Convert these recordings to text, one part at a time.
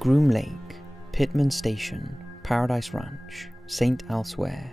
Groom Lake, Pittman Station, Paradise Ranch, St. Elsewhere,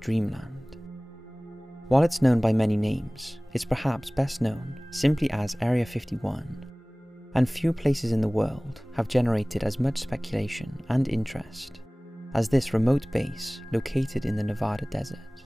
Dreamland. While it's known by many names, it's perhaps best known simply as Area 51, and few places in the world have generated as much speculation and interest as this remote base located in the Nevada desert.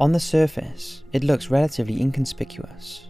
On the surface, it looks relatively inconspicuous,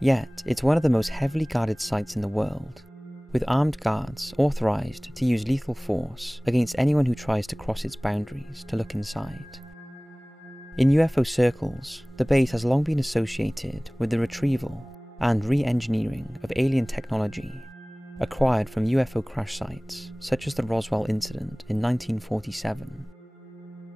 yet it's one of the most heavily guarded sites in the world, with armed guards authorised to use lethal force against anyone who tries to cross its boundaries to look inside. In UFO circles, the base has long been associated with the retrieval and re-engineering of alien technology acquired from UFO crash sites such as the Roswell incident in 1947.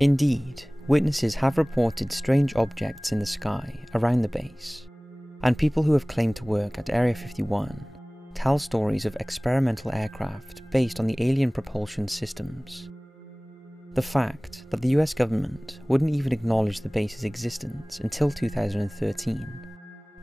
Indeed, witnesses have reported strange objects in the sky around the base, and people who have claimed to work at Area 51 tell stories of experimental aircraft based on the alien propulsion systems the fact that the US government wouldn't even acknowledge the base's existence until 2013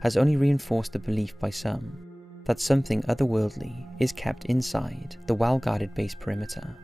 has only reinforced the belief by some that something otherworldly is kept inside the well guarded base perimeter.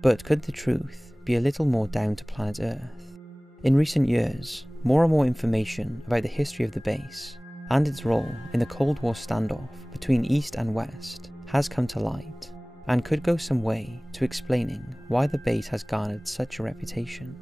But could the truth be a little more down to planet Earth? In recent years, more and more information about the history of the base and its role in the Cold War standoff between East and West has come to light and could go some way to explaining why the base has garnered such a reputation.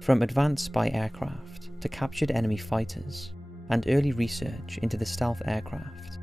From advanced spy aircraft to captured enemy fighters and early research into the stealth aircraft,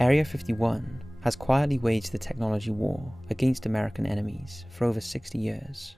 Area 51 has quietly waged the technology war against American enemies for over 60 years.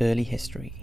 Early History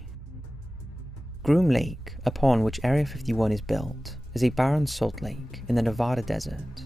Groom Lake, upon which Area 51 is built, is a barren salt lake in the Nevada desert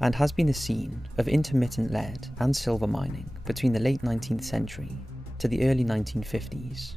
and has been the scene of intermittent lead and silver mining between the late 19th century to the early 1950s.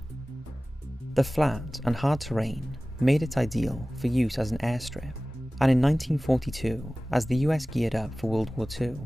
The flat and hard terrain made it ideal for use as an airstrip, and in 1942, as the US geared up for World War II,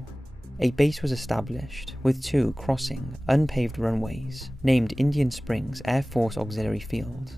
a base was established with two crossing, unpaved runways named Indian Springs Air Force Auxiliary Field.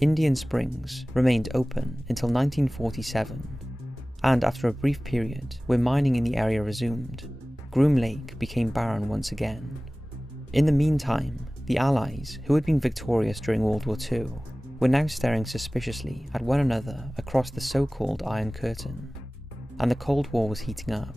Indian Springs remained open until 1947 and after a brief period where mining in the area resumed, Groom Lake became barren once again. In the meantime, the Allies, who had been victorious during World War II, were now staring suspiciously at one another across the so-called Iron Curtain, and the Cold War was heating up.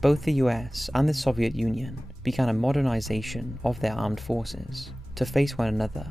Both the US and the Soviet Union began a modernization of their armed forces to face one another,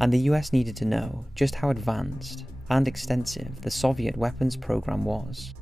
and the US needed to know just how advanced and extensive the Soviet weapons program was.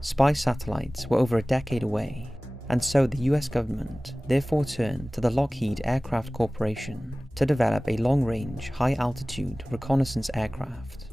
Spy satellites were over a decade away, and so the US government therefore turned to the Lockheed Aircraft Corporation to develop a long-range, high-altitude reconnaissance aircraft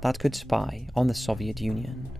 that could spy on the Soviet Union.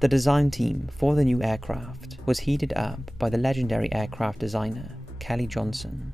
The design team for the new aircraft was headed up by the legendary aircraft designer Kelly Johnson,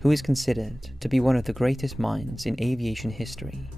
who is considered to be one of the greatest minds in aviation history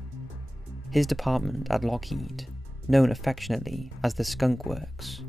his department at Lockheed, known affectionately as the Skunk Works,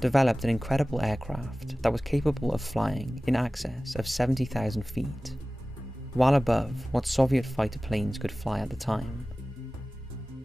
developed an incredible aircraft that was capable of flying in excess of 70,000 feet, well above what Soviet fighter planes could fly at the time.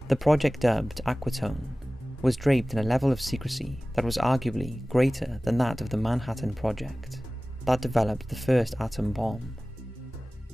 The project dubbed Aquatone was draped in a level of secrecy that was arguably greater than that of the Manhattan Project, that developed the first atom bomb.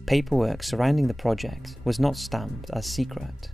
Paperwork surrounding the project was not stamped as secret,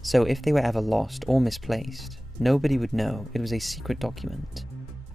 so if they were ever lost or misplaced, nobody would know it was a secret document,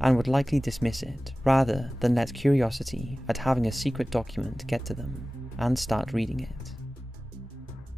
and would likely dismiss it rather than let curiosity at having a secret document get to them and start reading it.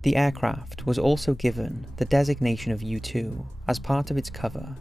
The aircraft was also given the designation of U-2 as part of its cover,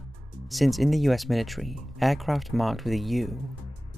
since in the US military, aircraft marked with a U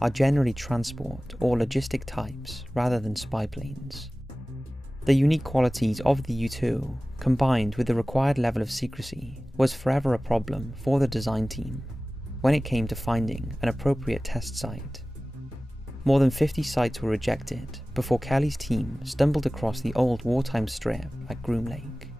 are generally transport or logistic types rather than spy planes. The unique qualities of the U2, combined with the required level of secrecy, was forever a problem for the design team when it came to finding an appropriate test site. More than 50 sites were rejected before Kelly's team stumbled across the old wartime strip at Groom Lake.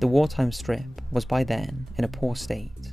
The wartime strip was by then in a poor state,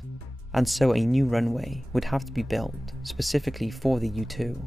and so a new runway would have to be built specifically for the U2.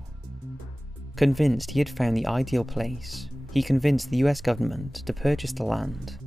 Convinced he had found the ideal place he convinced the US government to purchase the land,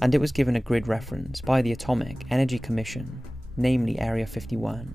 and it was given a grid reference by the Atomic Energy Commission namely Area 51.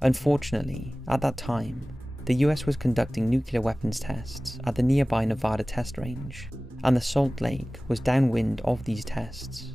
Unfortunately, at that time, the US was conducting nuclear weapons tests at the nearby Nevada test range, and the Salt Lake was downwind of these tests.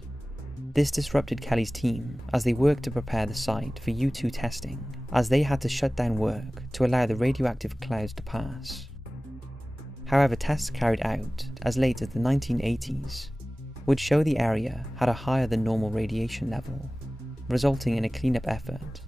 This disrupted Kelly's team as they worked to prepare the site for U 2 testing, as they had to shut down work to allow the radioactive clouds to pass. However, tests carried out as late as the 1980s would show the area had a higher than normal radiation level, resulting in a cleanup effort,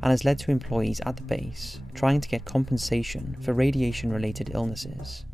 and has led to employees at the base trying to get compensation for radiation related illnesses.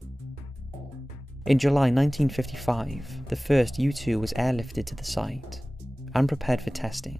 In July 1955, the first U 2 was airlifted to the site and prepared for testing,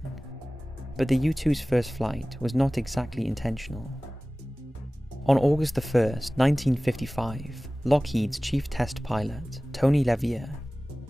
but the U 2's first flight was not exactly intentional. On August 1, 1955, Lockheed's chief test pilot, Tony LeVier,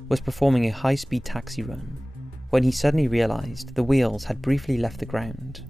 was performing a high speed taxi run when he suddenly realised the wheels had briefly left the ground.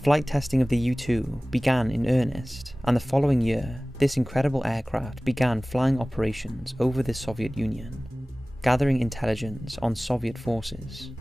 Flight testing of the U 2 began in earnest, and the following year, this incredible aircraft began flying operations over the Soviet Union, gathering intelligence on Soviet forces.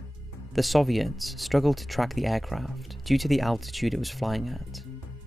The Soviets struggled to track the aircraft due to the altitude it was flying at,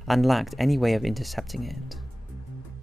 and lacked any way of intercepting it.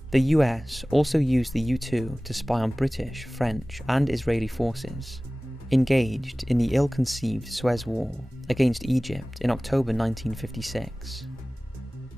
The US also used the U 2 to spy on British, French, and Israeli forces, engaged in the ill conceived Suez War against Egypt in October 1956.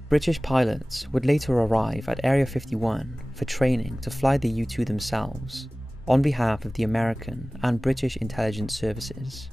British pilots would later arrive at Area 51 for training to fly the U 2 themselves on behalf of the American and British intelligence services.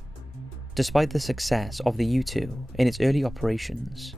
Despite the success of the U 2 in its early operations,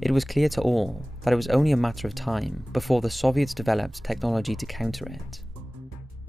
it was clear to all that it was only a matter of time before the Soviets developed technology to counter it.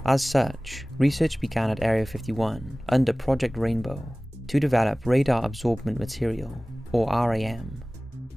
As such, research began at Area 51 under Project Rainbow to develop radar absorbent material, or RAM,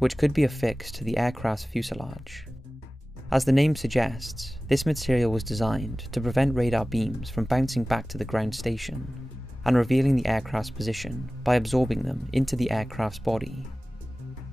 which could be affixed to the aircraft's fuselage. As the name suggests, this material was designed to prevent radar beams from bouncing back to the ground station and revealing the aircraft's position by absorbing them into the aircraft's body.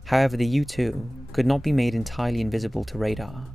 However, the U 2 could not be made entirely invisible to radar,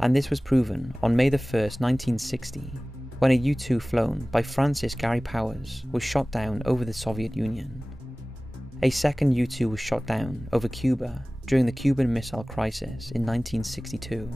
and this was proven on May 1, 1960, when a U 2 flown by Francis Gary Powers was shot down over the Soviet Union. A second U 2 was shot down over Cuba during the Cuban Missile Crisis in 1962.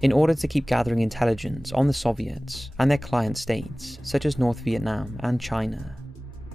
In order to keep gathering intelligence on the Soviets and their client states, such as North Vietnam and China,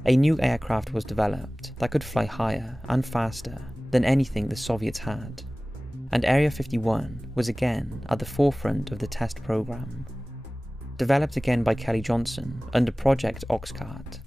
a new aircraft was developed that could fly higher and faster than anything the Soviets had, and Area 51 was again at the forefront of the test program. Developed again by Kelly Johnson under Project Oxcart,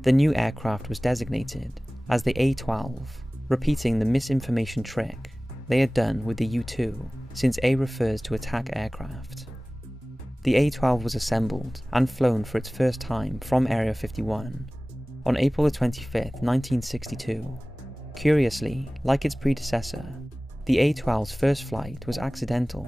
the new aircraft was designated as the A-12, repeating the misinformation trick they had done with the U-2 since A refers to attack aircraft. The A-12 was assembled and flown for its first time from Area 51 on April 25, 1962 Curiously, like its predecessor, the A-12's first flight was accidental,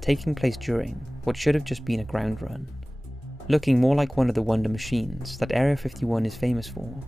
taking place during what should have just been a ground run. Looking more like one of the wonder machines that Area 51 is famous for,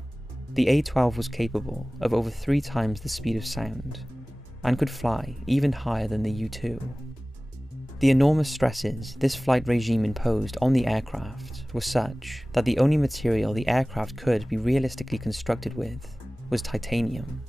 the A-12 was capable of over three times the speed of sound, and could fly even higher than the U-2. The enormous stresses this flight regime imposed on the aircraft were such that the only material the aircraft could be realistically constructed with was titanium.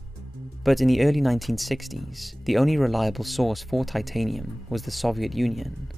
But in the early 1960s, the only reliable source for titanium was the Soviet Union,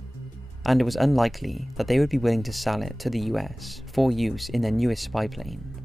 and it was unlikely that they would be willing to sell it to the US for use in their newest spy plane.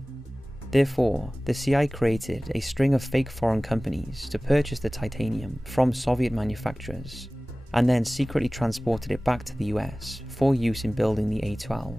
Therefore, the CIA created a string of fake foreign companies to purchase the titanium from Soviet manufacturers, and then secretly transported it back to the US for use in building the A-12.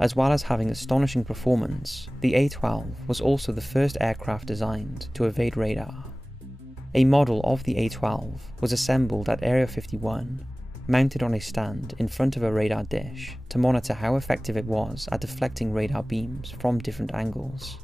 As well as having astonishing performance, the A-12 was also the first aircraft designed to evade radar. A model of the A-12 was assembled at Area 51, mounted on a stand in front of a radar dish to monitor how effective it was at deflecting radar beams from different angles.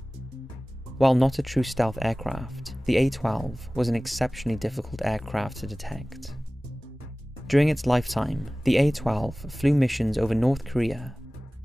While not a true stealth aircraft, the A-12 was an exceptionally difficult aircraft to detect. During its lifetime, the A-12 flew missions over North Korea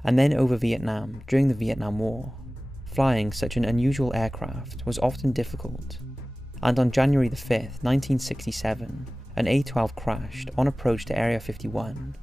and then over Vietnam during the Vietnam War. Flying such an unusual aircraft was often difficult, and on January 5, 1967, an A-12 crashed on approach to Area 51,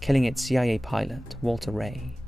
killing its CIA pilot, Walter Ray.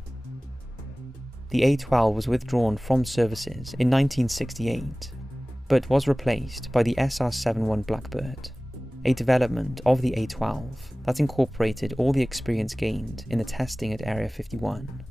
the A-12 was withdrawn from services in 1968, but was replaced by the SR-71 Blackbird, a development of the A-12 that incorporated all the experience gained in the testing at Area 51.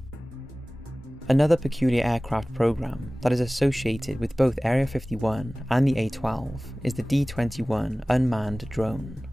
Another peculiar aircraft program that is associated with both Area 51 and the A-12 is the D-21 unmanned drone.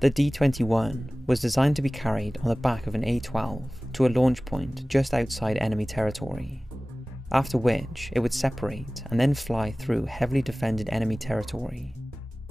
The D-21 was designed to be carried on the back of an A-12 to a launch point just outside enemy territory, after which it would separate and then fly through heavily defended enemy territory,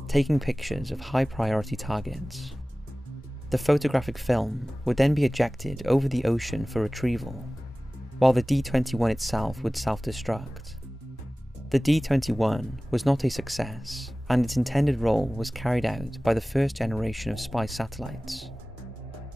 taking pictures of high priority targets. The photographic film would then be ejected over the ocean for retrieval while the D-21 itself would self-destruct. The D-21 was not a success, and its intended role was carried out by the first generation of spy satellites,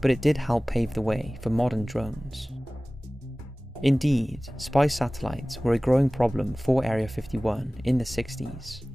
but it did help pave the way for modern drones. Indeed, spy satellites were a growing problem for Area 51 in the 60s,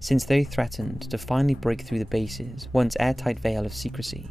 since they threatened to finally break through the base's once airtight veil of secrecy.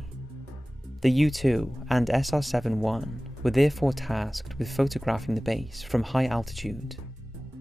The U-2 and SR-71 were therefore tasked with photographing the base from high altitude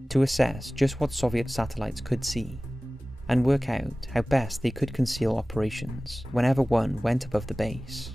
to assess just what Soviet satellites could see and work out how best they could conceal operations whenever one went above the base.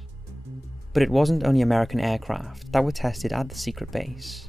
But it wasn't only American aircraft that were tested at the secret base.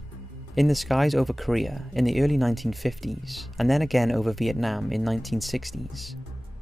In the skies over Korea in the early 1950s, and then again over Vietnam in 1960s,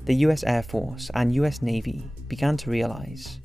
the US Air Force and US Navy began to realise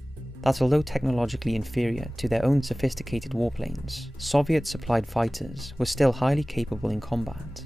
that although technologically inferior to their own sophisticated warplanes, Soviet-supplied fighters were still highly capable in combat.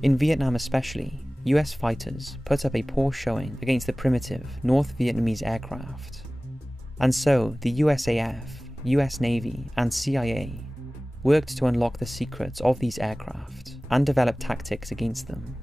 In Vietnam especially, US fighters put up a poor showing against the primitive North Vietnamese aircraft, and so the USAF, US Navy, and CIA worked to unlock the secrets of these aircraft and develop tactics against them.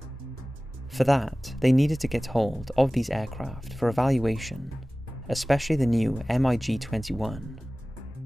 For that, they needed to get hold of these aircraft for evaluation especially the new MiG-21.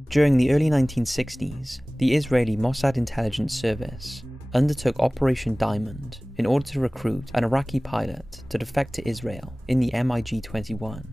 During the early 1960s, the Israeli Mossad intelligence service undertook Operation Diamond in order to recruit an Iraqi pilot to defect to Israel in the MiG-21.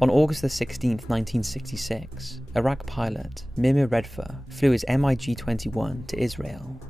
On August 16, 1966, Iraq pilot Munir Redfa flew his MiG-21 to Israel,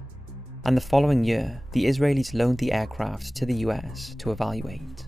and the following year, the Israelis loaned the aircraft to the US to evaluate.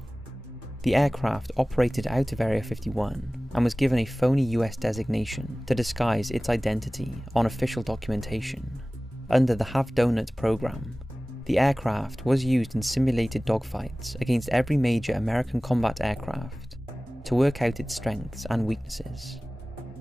The aircraft operated out of Area 51 and was given a phony US designation to disguise its identity on official documentation. Under the Have Donut program, the aircraft was used in simulated dogfights against every major American combat aircraft to work out its strengths and weaknesses.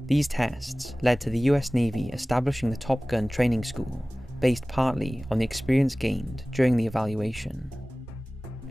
These tests led to the US Navy establishing the Top Gun training school based partly on the experience gained during the evaluation.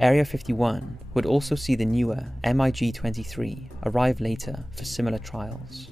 Area 51 would also see the newer MiG-23 arrive later for similar trials.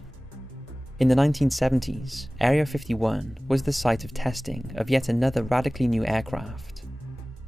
In the 1970s, Area 51 was the site of testing of yet another radically new aircraft,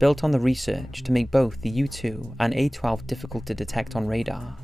built on the research to make both the U-2 and A-12 difficult to detect on radar.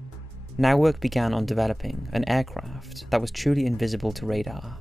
Now work began on developing an aircraft that was truly invisible to radar.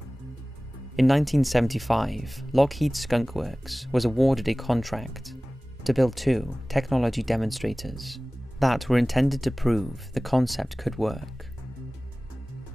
In 1975, Lockheed Skunk Works was awarded a contract to build two technology demonstrators that were intended to prove the concept could work.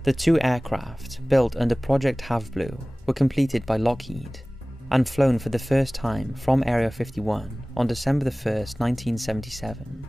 The two aircraft, built under Project Blue, were completed by Lockheed and flown for the first time from Area 51 on December 1, 1977.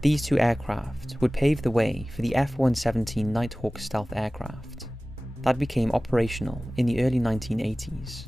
These two aircraft would pave the way for the F-117 Nighthawk stealth aircraft that became operational in the early 1980s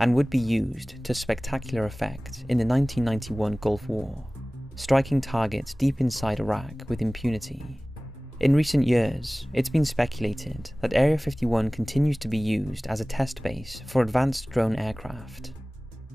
and would be used to spectacular effect in the 1991 Gulf War, striking targets deep inside Iraq with impunity. In recent years, it's been speculated that Area 51 continues to be used as a test base for advanced drone aircraft.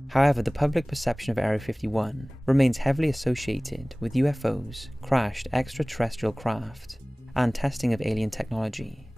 However, the public perception of Area 51 remains heavily associated with UFOs, crashed extraterrestrial craft, and testing of alien technology.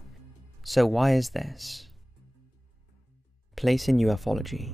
So why is this? Place in ufology.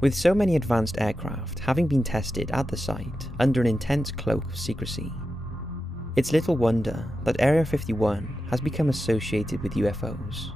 With so many advanced aircraft having been tested at the site under an intense cloak of secrecy, it's little wonder that Area 51 has become associated with UFOs.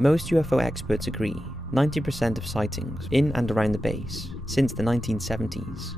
Most UFO experts agree 90% of sightings in and around the base since the 1970s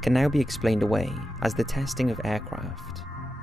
can now be explained away as the testing of aircraft,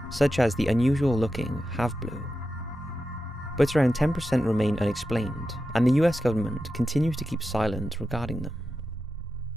such as the unusual looking Have Blue. But around 10% remain unexplained, and the US government continues to keep silent regarding them.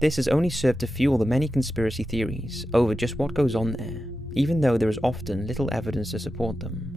This has only served to fuel the many conspiracy theories over just what goes on there, even though there is often little evidence to support them.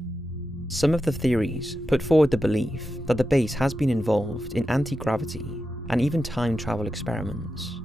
Some of the theories put forward the belief that the base has been involved in anti gravity and even time travel experiments.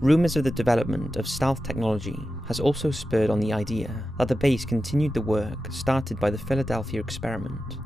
Rumours of the development of stealth technology has also spurred on the idea that the base continued the work started by the Philadelphia experiment,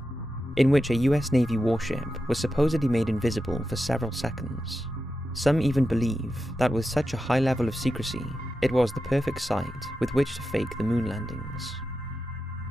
in which a US Navy warship was supposedly made invisible for several seconds. Some even believe that with such a high level of secrecy, it was the perfect site with which to fake the moon landings.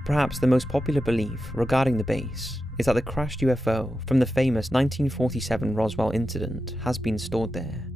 Perhaps the most popular belief regarding the base is that the crashed UFO from the famous 1947 Roswell incident has been stored there,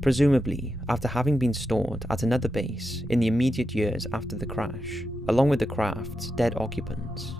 presumably after having been stored at another base in the immediate years after the crash, along with the craft's dead occupants.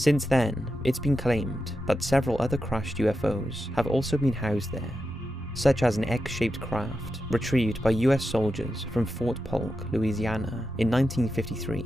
Since then, it's been claimed that several other crashed UFOs have also been housed there such as an X-shaped craft retrieved by US soldiers from Fort Polk, Louisiana in 1953,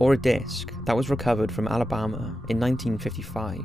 or a disc that was recovered from Alabama in 1955,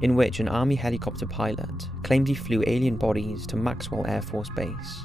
in which an Army helicopter pilot claimed he flew alien bodies to Maxwell Air Force Base.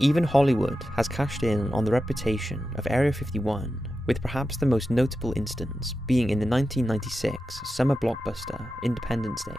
Even Hollywood has cashed in on the reputation of Area 51, with perhaps the most notable instance being in the 1996 summer blockbuster Independence Day.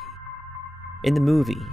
In the movie,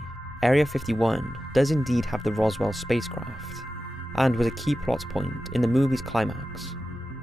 Area 51 does indeed have the Roswell spacecraft, and was a key plot point in the movie's climax.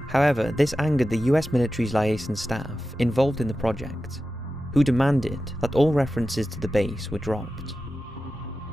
However, this angered the US military's liaison staff involved in the project, who demanded that all references to the base were dropped.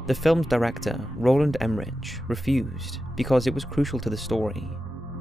The film's director, Roland Emmerich, refused because it was crucial to the story,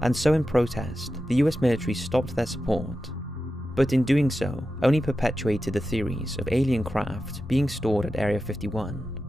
and so in protest, the US military stopped their support but in doing so, only perpetuated the theories of alien craft being stored at Area 51.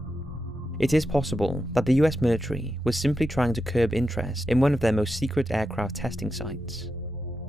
It is possible that the US military was simply trying to curb interest in one of their most secret aircraft testing sites.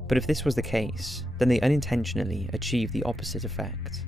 But if this was the case, then they unintentionally achieved the opposite effect.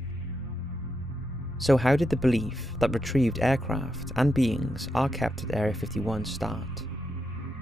So how did the belief that retrieved aircraft and beings are kept at Area 51 start?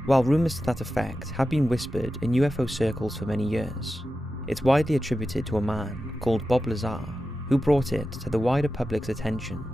While rumours to that effect have been whispered in UFO circles for many years, it's widely attributed to a man called Bob Lazar, who brought it to the wider public's attention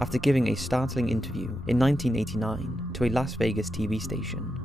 after giving a startling interview in 1989 to a Las Vegas TV station.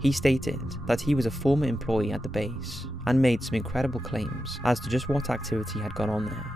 He stated that he was a former employee at the base and made some incredible claims as to just what activity had gone on there,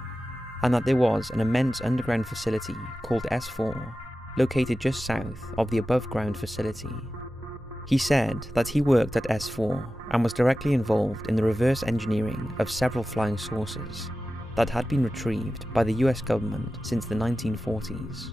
and that there was an immense underground facility called S4 located just south of the above ground facility he said that he worked at S4 and was directly involved in the reverse engineering of several flying saucers that had been retrieved by the US government since the 1940s.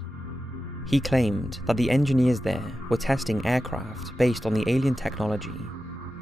He claimed that the engineers there were testing aircraft based on the alien technology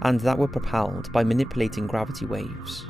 and that were propelled by manipulating gravity waves.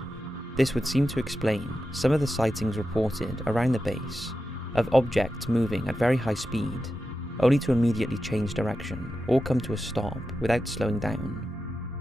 This would seem to explain some of the sightings reported around the base of objects moving at very high speed only to immediately change direction or come to a stop without slowing down,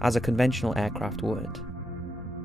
as a conventional aircraft would.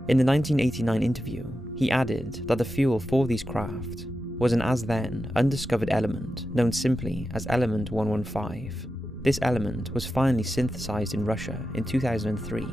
In the 1989 interview, he added that the fuel for these craft was an as then undiscovered element known simply as Element 115. This element was finally synthesized in Russia in 2003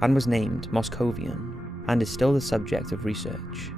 and was named Moscovium and is still the subject of research.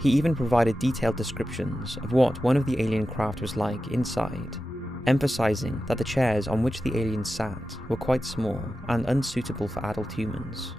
He even provided detailed descriptions of what one of the alien craft was like inside emphasizing that the chairs on which the aliens sat were quite small and unsuitable for adult humans.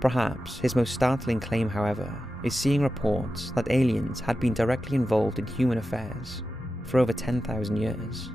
Perhaps his most startling claim, however, is seeing reports that aliens had been directly involved in human affairs for over 10,000 years.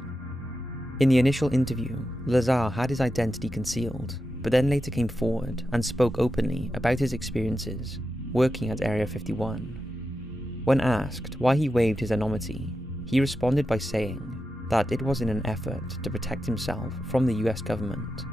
In the initial interview, Lazar had his identity concealed, but then later came forward and spoke openly about his experiences working at Area 51. When asked why he waived his anonymity, he responded by saying that it was in an effort to protect himself from the US government,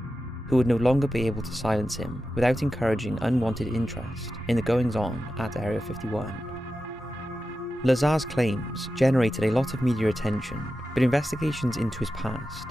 who would no longer be able to silence him without encouraging unwanted interest in the goings on at Area 51. Lazar's claims generated a lot of media attention, but investigations into his past,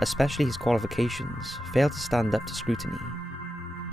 especially his qualifications, failed to stand up to scrutiny.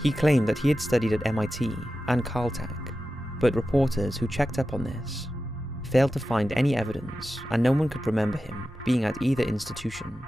He claimed that he had studied at MIT and Caltech, but reporters who checked up on this failed to find any evidence, and no one could remember him being at either institution.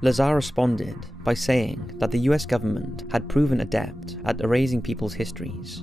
Lazar responded by saying that the US government had proven adept at erasing people's histories,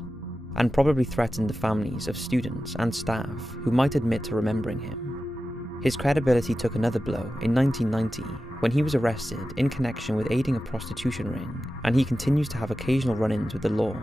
and probably threatened the families of students and staff who might admit to remembering him. His credibility took another blow in 1990 when he was arrested in connection with aiding a prostitution ring, and he continues to have occasional run ins with the law,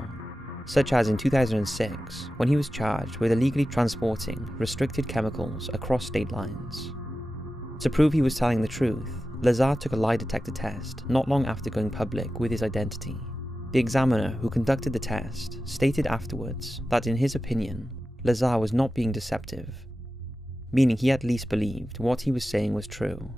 such as in 2006 when he was charged with illegally transporting restricted chemicals across state lines. To prove he was telling the truth, Lazar took a lie detector test not long after going public with his identity. The examiner who conducted the test stated afterwards that, in his opinion, Lazar was not being deceptive meaning he at least believed what he was saying was true.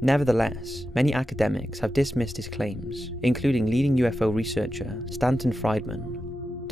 Nevertheless, many academics have dismissed his claims, including leading UFO researcher Stanton Friedman.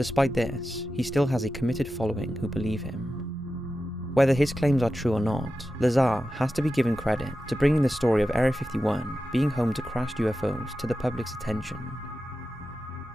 Despite this, he still has a committed following who believe him. Whether his claims are true or not, Lazar has to be given credit to bringing the story of Area 51 being home to crashed UFOs to the public's attention.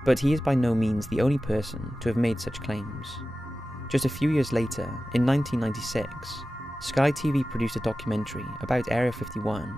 But he is by no means the only person to have made such claims. Just a few years later, in 1996, Sky TV produced a documentary about Area 51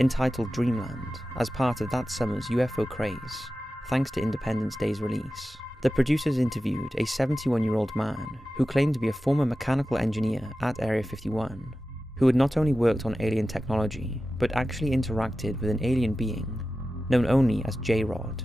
entitled Dreamland as part of that summer's UFO craze, thanks to Independence Day's release. The producers interviewed a 71 year old man who claimed to be a former mechanical engineer at Area 51, who had not only worked on alien technology, but actually interacted with an alien being known only as J Rod.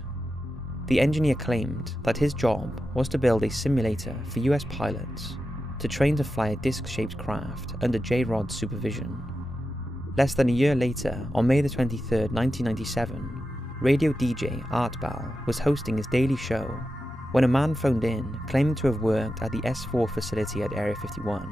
The engineer claimed that his job was to build a simulator for US pilots to train to fly a disc shaped craft under J Rod's supervision. Less than a year later, on May 23, 1997, radio DJ Art Bell was hosting his daily show when a man phoned in claiming to have worked at the S4 facility at Area 51.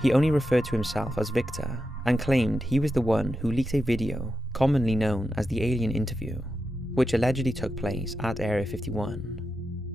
He only referred to himself as Victor and claimed he was the one who leaked a video commonly known as the Alien Interview which allegedly took place at Area 51.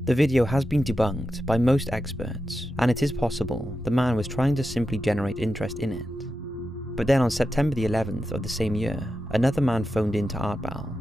The video has been debunked by most experts, and it is possible the man was trying to simply generate interest in it. But then on September the 11th of the same year, another man phoned in to Bell,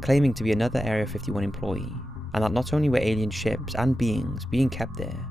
claiming to be another Area 51 employee, and that not only were alien ships and beings being kept there,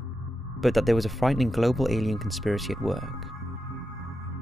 but that there was a frightening global alien conspiracy at work.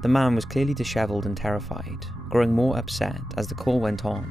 The man was clearly dishevelled and terrified, growing more upset as the call went on,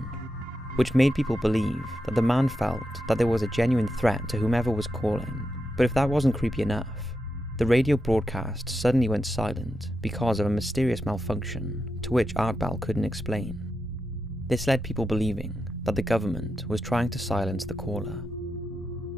which made people believe that the man felt that there was a genuine threat to whomever was calling. But if that wasn't creepy enough, the radio broadcast suddenly went silent because of a mysterious malfunction to which Art Bell couldn't explain. This led people believing that the government was trying to silence the caller.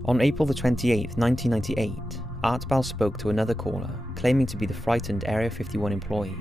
On April 28, 1998, Art Bell spoke to another caller, claiming to be the frightened Area 51 employee.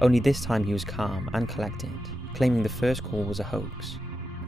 Only this time he was calm and collected, claiming the first call was a hoax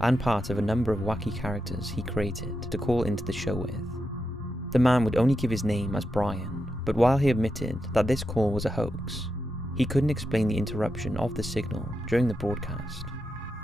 and part of a number of wacky characters he created to call into the show with. The man would only give his name as Brian, but while he admitted that this call was a hoax, he couldn't explain the interruption of the signal during the broadcast,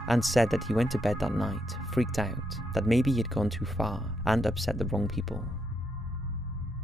and said that he went to bed that night freaked out that maybe he had gone too far and upset the wrong people.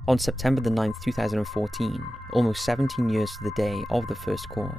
On September the 9th, 2014, almost 17 years to the day of the first call,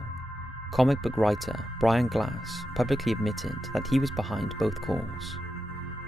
Comic book writer Brian Glass publicly admitted that he was behind both calls.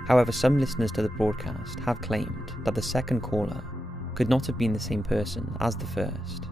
However, some listeners to the broadcast have claimed that the second caller could not have been the same person as the first,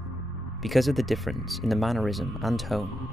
because of the difference in the mannerism and tone,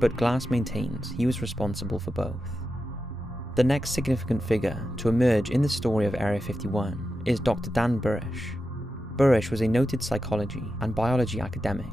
but Glass maintains he was responsible for both. The next significant figure to emerge in the story of Area 51 is Dr. Dan Burisch. Burisch was a noted psychology and biology academic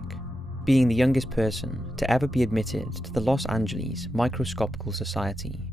being the youngest person to ever be admitted to the Los Angeles Microscopical Society,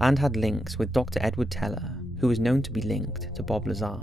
and had links with Dr. Edward Teller, who was known to be linked to Bob Lazar.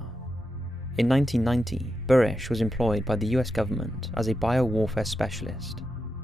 In 1990, Burisch was employed by the US government as a biowarfare specialist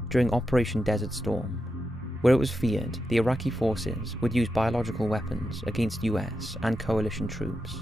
during Operation Desert Storm, where it was feared the Iraqi forces would use biological weapons against US and coalition troops.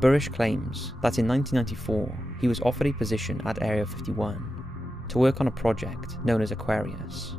Burisch claims that in 1994 he was offered a position at Area 51 to work on a project known as Aquarius.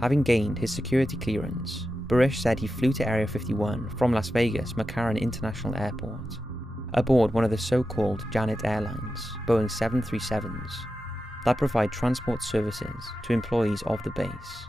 Having gained his security clearance, Burisch said he flew to Area 51 from Las Vegas McCarran International Airport, aboard one of the so-called Janet Airlines Boeing 737s that provide transport services to employees of the base.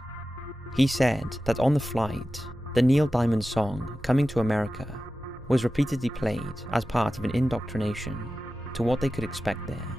He said that on the flight, the Neil Diamond song Coming to America was repeatedly played as part of an indoctrination to what they could expect there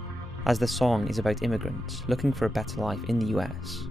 as the song is about immigrants looking for a better life in the US.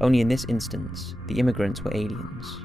Only in this instance, the immigrants were aliens.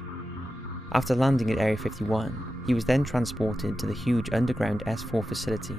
After landing at Area 51, he was then transported to the huge underground S4 facility,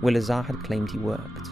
where Lazar had claimed he worked.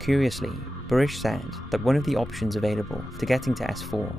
Curiously, Burisch said that one of the options available to getting to S4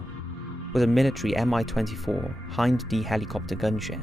was a military Mi-24 Hind D helicopter gunship.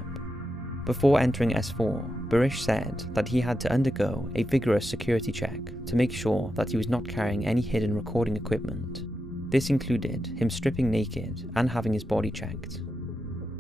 Before entering S4, Burisch said that he had to undergo a vigorous security check to make sure that he was not carrying any hidden recording equipment. This included him stripping naked and having his body checked.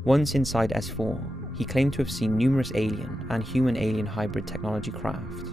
Once inside S4, he claimed to have seen numerous alien and human alien hybrid technology craft,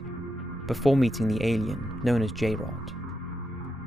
before meeting the alien known as J-Rod.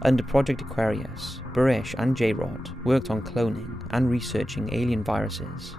Under Project Aquarius, Burisch and J-Rod worked on cloning and researching alien viruses.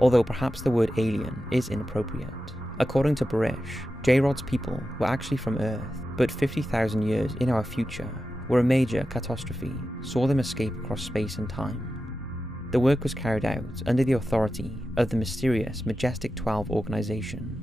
Although perhaps the word alien is inappropriate. According to Burisch, J-Rod's people were actually from Earth, but 50,000 years in our future, where a major catastrophe saw them escape across space and time. The work was carried out under the authority of the mysterious Majestic 12 organization.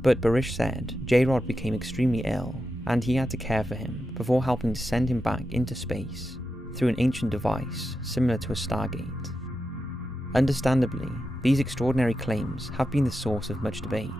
But Burisch said J-Rod became extremely ill and he had to care for him before helping to send him back into space through an ancient device similar to a Stargate. Understandably, these extraordinary claims have been the source of much debate.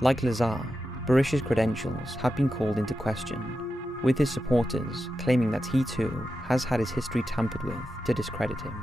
Like Lazar, Burisch's credentials have been called into question, with his supporters claiming that he too has had his history tampered with to discredit him.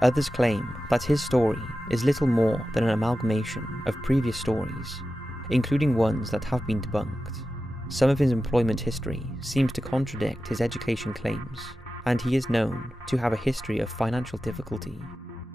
Others claim that his story is little more than an amalgamation of previous stories, including ones that have been debunked. Some of his employment history seems to contradict his education claims, and he is known to have a history of financial difficulty,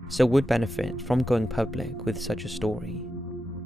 so would benefit from going public with such a story.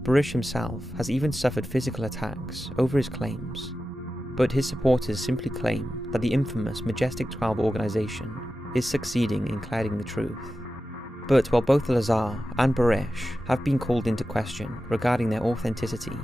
Burisch himself has even suffered physical attacks over his claims, but his supporters simply claim that the infamous Majestic 12 organization is succeeding in clouding the truth. But while both Lazar and Burisch have been called into question regarding their authenticity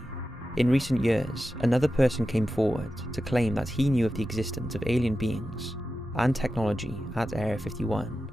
in recent years, another person came forward to claim that he knew of the existence of alien beings and technology at Area 51,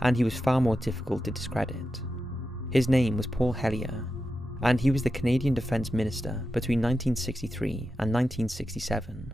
and he was far more difficult to discredit. His name was Paul Hellyer, and he was the Canadian Defence Minister between 1963 and 1967.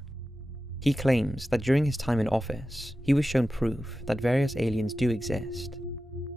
He claims that during his time in office, he was shown proof that various aliens do exist,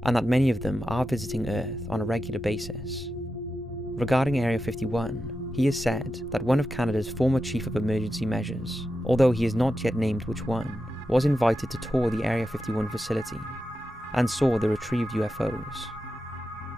and that many of them are visiting Earth on a regular basis. Regarding Area 51, he has said that one of Canada's former Chief of Emergency Measures, although he has not yet named which one, was invited to tour the Area 51 facility and saw the retrieved UFOs.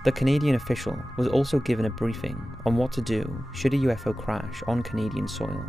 The Canadian official was also given a briefing on what to do should a UFO crash on Canadian soil.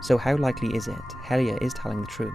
So how likely is it Hellyer is telling the truth?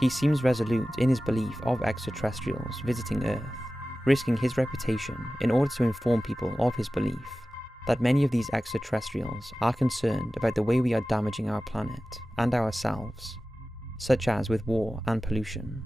He seems resolute in his belief of extraterrestrials visiting Earth, risking his reputation in order to inform people of his belief that many of these extraterrestrials are concerned about the way we are damaging our planet and ourselves, such as with war and pollution.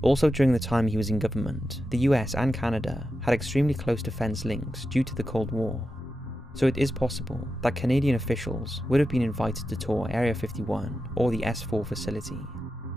Also, during the time he was in government, the US and Canada had extremely close defence links due to the Cold War, so it is possible that Canadian officials would have been invited to tour Area 51 or the S4 facility,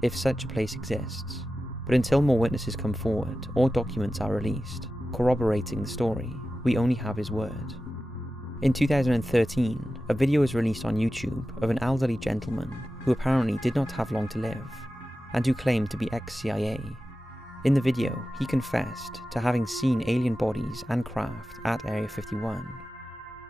if such a place exists. But until more witnesses come forward or documents are released, corroborating the story, we only have his word. In 2013, a video was released on YouTube of an elderly gentleman who apparently did not have long to live, and who claimed to be ex-CIA. In the video, he confessed to having seen alien bodies and craft at Area 51.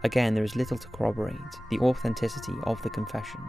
Again, there is little to corroborate the authenticity of the confession.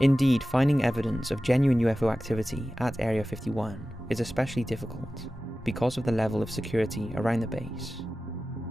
Indeed, finding evidence of genuine UFO activity at Area 51 is especially difficult because of the level of security around the base.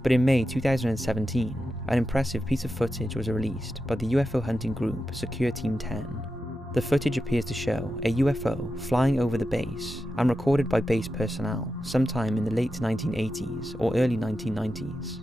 But in May 2017, an impressive piece of footage was released by the UFO hunting group Secure Team 10. The footage appears to show a UFO flying over the base and recorded by base personnel sometime in the late 1980s or early 1990s.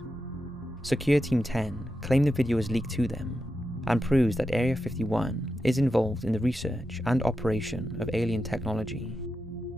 Secure Team 10 claim the video was leaked to them and proves that Area 51 is involved in the research and operation of alien technology.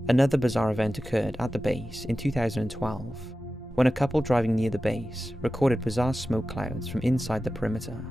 Another bizarre event occurred at the base in 2012 when a couple driving near the base recorded bizarre smoke clouds from inside the perimeter.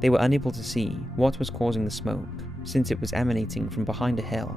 They were unable to see what was causing the smoke since it was emanating from behind a hill,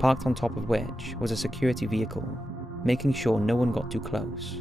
parked on top of which was a security vehicle, making sure no one got too close.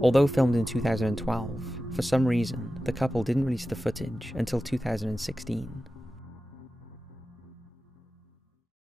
Although filmed in 2012, for some reason the couple didn't release the footage until 2016.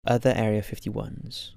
Other Area 51s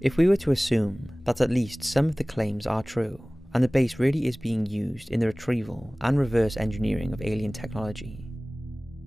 if we were to assume that at least some of the claims are true, and the base really is being used in the retrieval and reverse engineering of alien technology.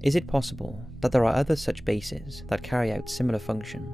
Is it possible that there are other such bases that carry out similar function?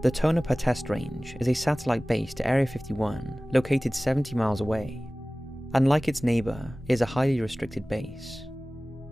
The Tonopah Test Range is a satellite base to Area 51 located 70 miles away, and like its neighbour, is a highly restricted base.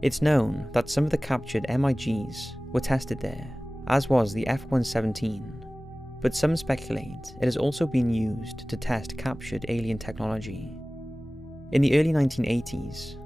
It's known that some of the captured MiGs were tested there, as was the F-117, but some speculate it has also been used to test captured alien technology. In the early 1980s,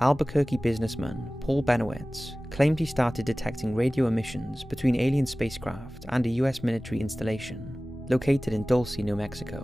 Albuquerque businessman Paul Bennewitz claimed he started detecting radio emissions between alien spacecraft and a US military installation located in Dulce, New Mexico.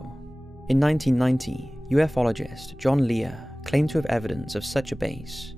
In 1990, ufologist John Lear claimed to have evidence of such a base,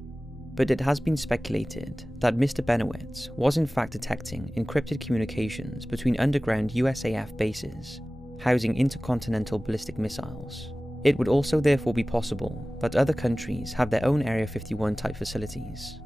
but it has been speculated that Mr. Bennewitz was in fact detecting encrypted communications between underground USAF bases housing intercontinental ballistic missiles. It would also therefore be possible that other countries have their own Area 51 type facilities.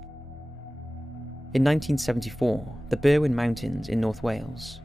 In 1974, the Berwyn Mountains in North Wales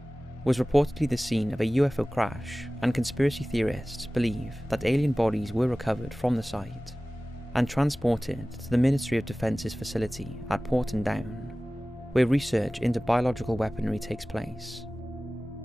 was reportedly the scene of a UFO crash, and conspiracy theorists believe that alien bodies were recovered from the site and transported to the Ministry of Defence's facility at Porton Down, where research into biological weaponry takes place.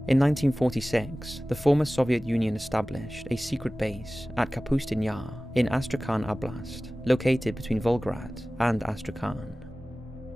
In 1946, the former Soviet Union established a secret base at Kapustin Yar in Astrakhan Oblast, located between Volgograd and Astrakhan.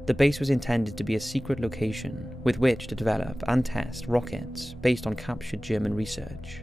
The base was intended to be a secret location with which to develop and test rockets based on captured German research.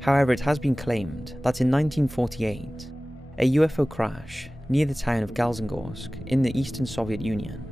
However, it has been claimed that in 1948, a UFO crash near the town of Galzengorsk in the eastern Soviet Union,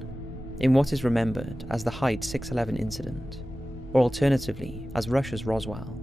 in what is remembered as the Height 611 incident, or alternatively as Russia's Roswell.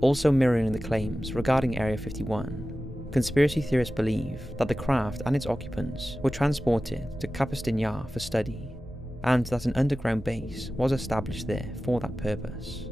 Also mirroring the claims regarding Area 51, conspiracy theorists believe that the craft and its occupants were transported to Kapustin Yar for study, and that an underground base was established there for that purpose.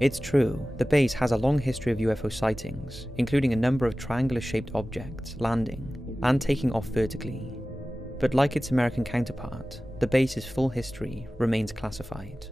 It's true, the base has a long history of UFO sightings, including a number of triangular shaped objects landing and taking off vertically. But like its American counterpart, the base's full history remains classified.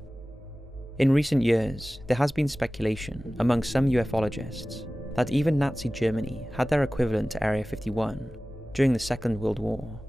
In recent years, there has been speculation among some ufologists that even Nazi Germany had their equivalent to Area 51 during the Second World War.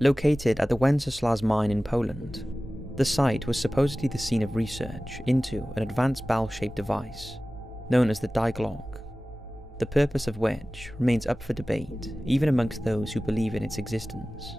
Located at the Wenceslas mine in Poland, the site was supposedly the scene of research into an advanced bell-shaped device known as the Die Glocke, the purpose of which remains up for debate even amongst those who believe in its existence.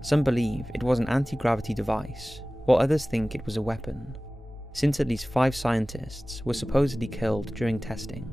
Some believe it was an anti-gravity device, while others think it was a weapon since at least five scientists were supposedly killed during testing.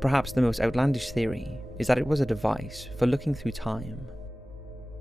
Perhaps the most outlandish theory is that it was a device for looking through time.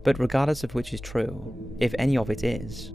But regardless of which is true, if any of it is,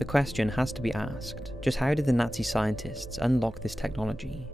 the question has to be asked just how did the Nazi scientists unlock this technology?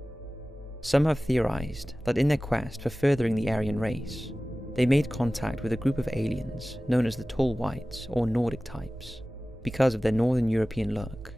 Some have theorized that in their quest for furthering the Aryan race, they made contact with a group of aliens known as the Tall Whites or Nordic types because of their Northern European look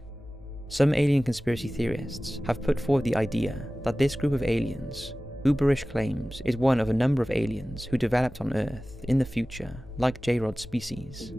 some alien conspiracy theorists have put forward the idea that this group of aliens, Burisch claims is one of a number of aliens who developed on Earth in the future, like J-Rod species,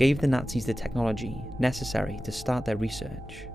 gave the Nazis the technology necessary to start their research,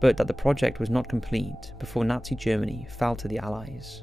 but that the project was not complete before Nazi Germany fell to the Allies.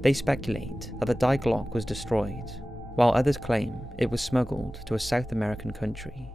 They speculate that the Die Glocke was destroyed, while others claim it was smuggled to a South American country.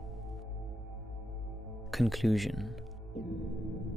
Conclusion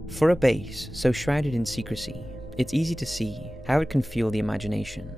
for a base so shrouded in secrecy, it's easy to see how it can fuel the imagination.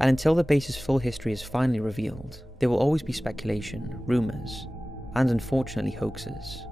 And until the base's full history is finally revealed, there will always be speculation, rumours, and unfortunately hoaxes.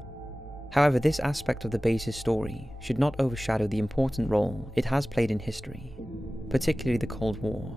However, this aspect of the base's story should not overshadow the important role it has played in history, particularly the Cold War.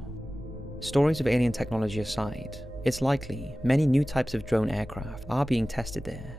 Stories of alien technology aside, it's likely many new types of drone aircraft are being tested there,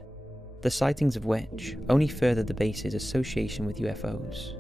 the sightings of which only further the base's association with UFOs.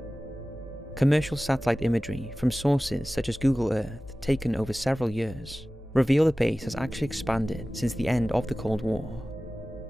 Commercial satellite imagery from sources such as Google Earth, taken over several years, reveal the base has actually expanded since the end of the Cold War,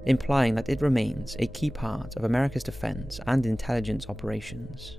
implying that it remains a key part of America's defense and intelligence operations.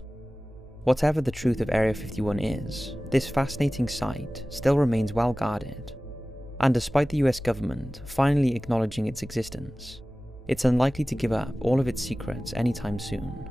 Whatever the truth of Area 51 is, this fascinating site still remains well guarded, and despite the US government finally acknowledging its existence, it's unlikely to give up all of its secrets anytime soon,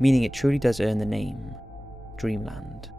meaning it truly does earn the name Dreamland.